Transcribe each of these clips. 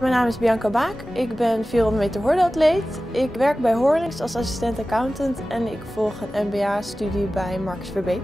Mijn naam is Bianca Baak. Ik ben 400 meter hordenatleet. Ik werk bij Horlings als assistent accountant en ik volg een MBA-studie bij Marcus Verbeek.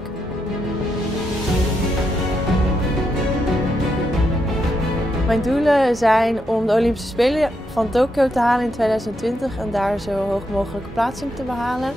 Mijn doelen zijn om de Olympische Spelen van Tokio te halen in 2020 en daar zo hoog mogelijke plaatsing te behalen.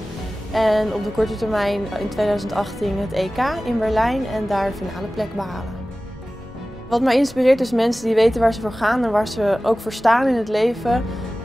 En op de korte termijn in 2018 het EK in Berlijn en daar finale plek behalen. Wat mij inspireert is mensen die weten waar ze voor gaan en waar ze ook voor staan in het leven.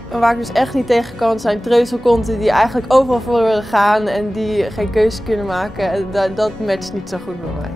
En waar ik dus echt niet tegen kan zijn treuzelkonten die eigenlijk overal voor willen gaan en die geen keuze kunnen maken. En dat, dat matcht niet zo goed met mij.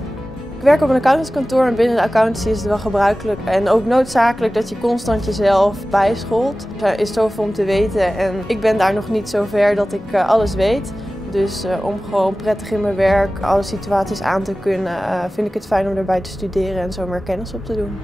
Ik werk op een accountantskantoor en binnen de accountancy is het wel gebruikelijk en ook noodzakelijk dat je constant jezelf bijscholt. Er is zoveel om te weten en ik ben daar nog niet zo ver dat ik eh, alles weet. Dus uh, om gewoon prettig in mijn werk alle situaties aan te kunnen, uh, vind ik het fijn om erbij te studeren en zo meer kennis op te doen.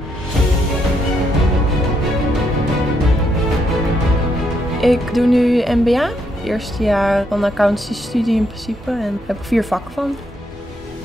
Ik doe nu MBA, eerste jaar van accountancy-studie in principe en daar heb ik vier vakken van.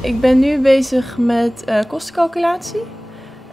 Ik ben nu bezig met uh, kostencalculatie.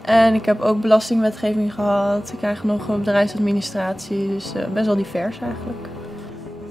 En ik heb ook belastingwetgeving gehad. Ik krijg nog bedrijfsadministratie, dus best wel divers eigenlijk.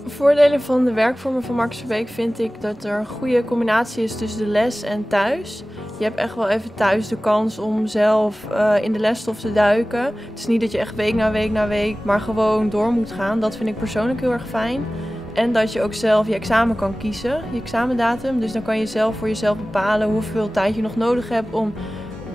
Voordelen van de werkvormen van Marcus Verbeek vind ik dat er een goede combinatie is tussen de les en thuis. Je hebt echt wel even thuis de kans om zelf uh, in de lesstof te duiken. Het is niet dat je echt week na week na week maar gewoon door moet gaan. Dat vind ik persoonlijk heel erg fijn. En dat je ook zelf je examen kan kiezen, je examendatum. Dus dan kan je zelf voor jezelf bepalen hoeveel tijd je nog nodig hebt om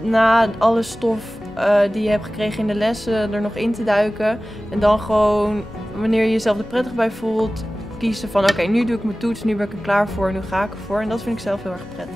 na alle stof uh, die je hebt gekregen in de lessen er nog in te duiken. En dan gewoon wanneer je jezelf er prettig bij voelt, kiezen van oké, nu doe ik mijn toets, nu ben ik er klaar voor, nu ga ik ervoor. En dat vind ik zelf heel erg prettig.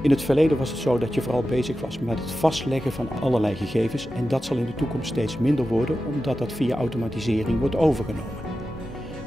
In het verleden was het zo dat je vooral bezig was met het vastleggen van allerlei gegevens en dat zal in de toekomst steeds minder worden omdat dat via automatisering wordt overgenomen.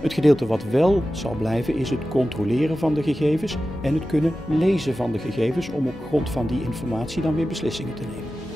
Het gedeelte wat wel zal blijven is het controleren van de gegevens en het kunnen lezen van de gegevens om op grond van die informatie dan weer beslissingen te nemen.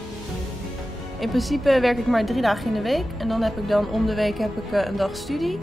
In principe werk ik maar drie dagen in de week en dan heb ik dan om de week heb ik eh, een dag studie.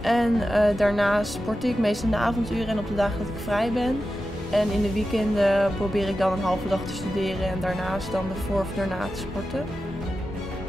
En uh, daarnaast sport ik meestal in de avonduren en op de dagen dat ik vrij ben. En in de weekenden probeer ik dan een halve dag te studeren en daarnaast dan de voor of daarna te sporten.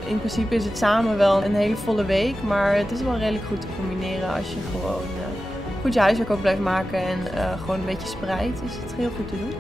In principe is het samen wel een hele volle week, maar het is wel redelijk goed te combineren als je gewoon uh, goed je huiswerk ook blijft maken en gewoon een beetje spreidt, is het heel goed te doen.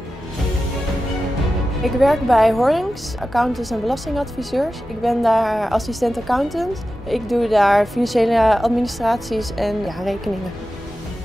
Ik werk bij Horlings, accountants en belastingadviseurs. Ik ben daar assistent accountant. Ik doe daar financiële administraties en rekeningen.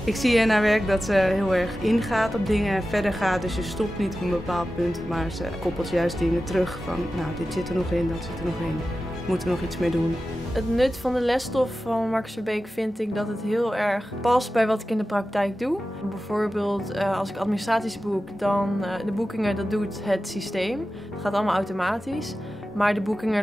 Ik zie in haar werk dat ze heel erg ingaat op dingen en verder gaat. Dus je stopt niet op een bepaald punt, maar ze koppelt juist dingen terug van nou dit zit er nog in, dat zit er nog in. Moeten we nog iets mee doen. Het nut van de lesstof van Marcus Verbeek vind ik dat het heel erg past bij wat ik in de praktijk doe. Bijvoorbeeld uh, als ik administraties boek, dan uh, de boekingen dat doet het systeem. Het gaat allemaal automatisch. Maar de boekingen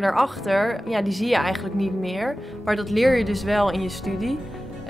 daarachter, ja, die zie je eigenlijk niet meer. Maar dat leer je dus wel in je studie.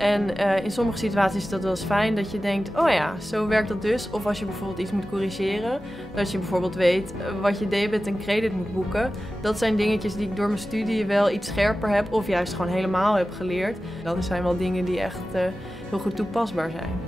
En uh, in sommige situaties is dat wel eens fijn dat je denkt, oh ja, zo werkt dat dus. Of als je bijvoorbeeld iets moet corrigeren, dat je bijvoorbeeld weet uh, wat je debit en credit moet boeken. Dat zijn dingetjes die ik door mijn studie wel iets scherper heb of juist gewoon helemaal heb geleerd. Dat zijn wel dingen die echt uh, heel goed toepasbaar zijn.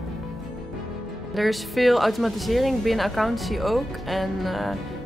Er is veel automatisering binnen accountancy ook. En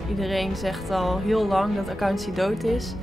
iedereen zegt al heel lang dat accountancy dood is.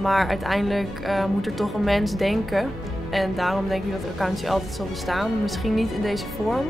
Maar uiteindelijk moet er toch een mens denken en daarom denk ik dat accountancy altijd zal bestaan. Misschien niet in deze vorm,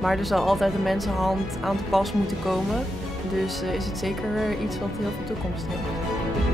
maar er zal altijd een mensenhand aan te pas moeten komen. Dus uh, is het zeker iets wat heel veel toekomst heeft.